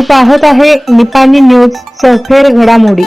पाहत आहे निपाणी न्यूज सफेर घडामोडी.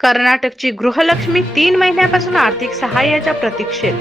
कर्नाटकची गृहलक्ष्मी तीन महिन्यापासून आर्थिक सहाय्याच्या प्रतीक्षेत.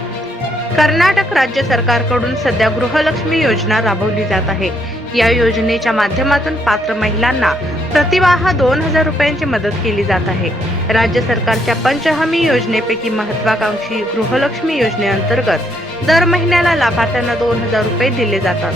कर्नाटक राज्य सरकारकडून सध्या गृहलक्ष्मी योजना राबवली जात आहे. या योजनेच्या माध्यमातून पात्र महिलांना प्रतिवाह दोन हजार रुपयांची मदत केली जात आहे. राज्य सरकारच्या पंचहमी योजनेपैकी महत्वाकांक्षी गृहलक्ष्मी योजनेअंतर्गत दर महिन्याला लाभार्थ्यांना दोन हजार रुपये दिले जातात.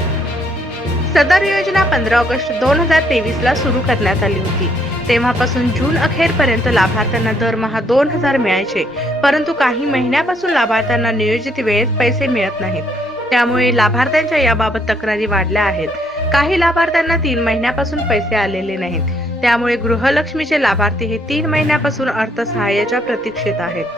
सदर योजना पंधरा ऑगस्ट दोन हजार तेवीस ला सुरू करण्यात आली होती. तेव्हापासून जून अखेरपर्यंत लाभार्थ्यांना दरमहा दोन हजार मिळायचे. परंतु काही महिन्यापासून लाभार्थ्यांना नियोजित वेळेत पैसे मिळत नाहीत. त्यामुळे लाभार्थ्यांच्या याबाबत तक्रारी वाढल्या आहेत. काही लाभार्थ्यांना तीन महिन्यापासून पैसे आलेले नाहीत. त्यामुळे गृहलक्ष्मीचे लाभार्थी हे तीन महिन्यापासून अर्थसहाय्याच्या प्रतीक्षेत आहेत.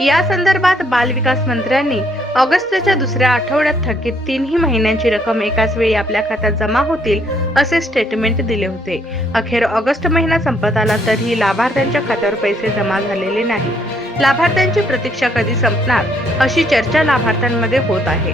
या संदर्भात बालविकास मंत्र्यांनी ऑगस्टच्या दुसऱ्या आठवड्यात थकीत तीनही महिन्यांची रक्कम एकाच वेळी आपल्या खात्यात जमा होतील असे स्टेटमेंट दिले होते. अखेर ऑगस्ट महिना संपत आला तरीही लाभार्थ्यांच्या खात्यावर पैसे जमा झालेले नाही. लाभार्थ्यांची प्रतीक्षा कधी संपणार अशी चर्चा लाभार्थ्यांमध्ये होत आहे.